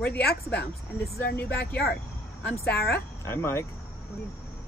We're the Axelbaums, and this is our new backyard. I'm Sara. I'm Mike.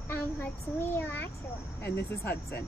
I'm Hudson Leo Axel. And this is Hudson.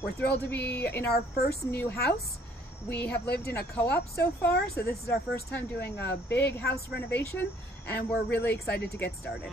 We're thrilled to be in our first new house. We have lived in a co-op so far, so this is our first time doing a big house renovation, and we're really excited to get started.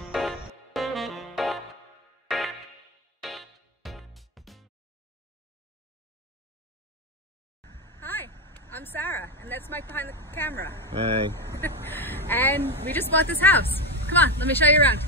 I'm Sara, and that's Mike behind the camera. Hey. and we just bought this house. Come on, let me show you around.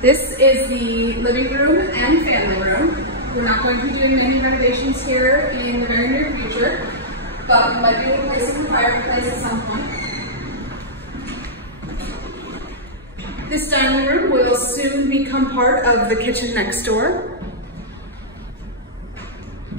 This is the living room and family room. We're not going to be doing any renovations here in the very near future, but we might be replacing the fireplace at some point. This dining room will soon become part of the kitchen next door.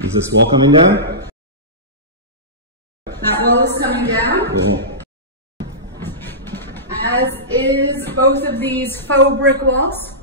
Is this wall coming down? That wall is coming down, Cool. as is both of these faux brick walls.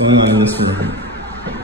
On this room?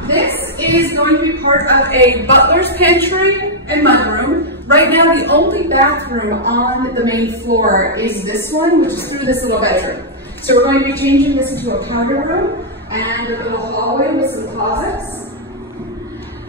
This is going to be part of a butler's pantry and mudroom. Right now, the only bathroom on the main floor is this one, which is through this little bedroom. So we're going to be changing this into a powder room and a little hallway with some closets.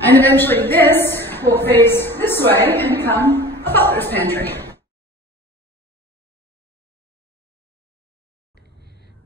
And eventually this will face this way and become a butler's pantry.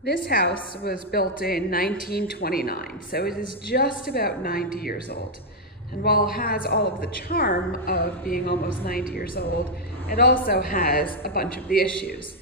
This house was built in 1929, so it is just about 90 years old. And while it has all of the charm of being almost 90 years old, it also has a bunch of the issues.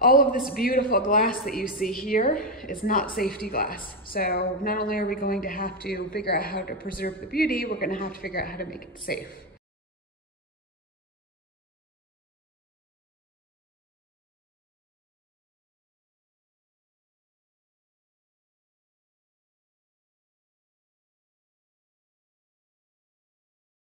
All of this beautiful glass that you see here is not safety glass. So not only are we going to have to figure out how to preserve the beauty, we're gonna have to figure out how to make it safe.